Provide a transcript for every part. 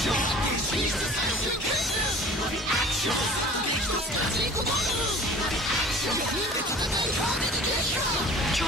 巨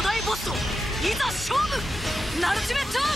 大ボスといざ勝負ナルチメット